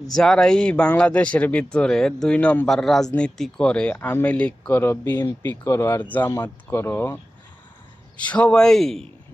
যারা এই বাংলাদেশের ভিতরে দুই নম্বর রাজনীতি করে, আওয়ামী লীগ করো, বিএনপি করো আর জামাত করো, সবাই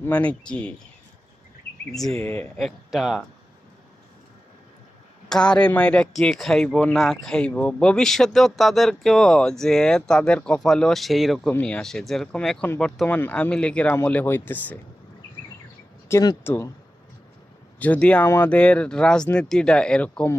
মানে কি যে একটা কারে মাইরা কে খাইব, না খাইব, ভবিষ্যতেও তাদেরকেও যে তাদের কপালেও সেই রকমই আসে, যেরকম এখন বর্তমান আওয়ামী লীগের আমলে হইতেছে। কিন্তু যদি আমাদের রাজনীতিটা এরকম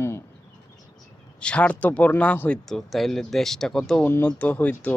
স্বার্থপর না হইতো, তাইলে দেশটা কত উন্নত হইতো,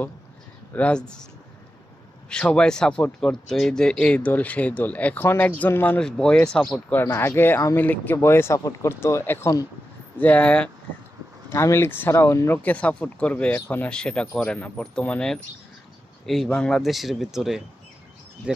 রাজ, সবাই সাপোর্ট করতো, এই যে এই দল, সেই দল। এখন একজন মানুষ বয়ে সাপোর্ট করে না। আগে আওয়ামী লীগকে বয়ে সাপোর্ট করতো, এখন যে আওয়ামী লীগ ছাড়া অন্যকে সাপোর্ট করবে, এখন আর সেটা করে না। বর্তমানের এই বাংলাদেশের ভিতরে যে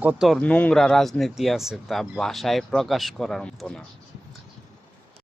কত নোংরা রাজনীতি আছে তা ভাষায় প্রকাশ করার মতো না।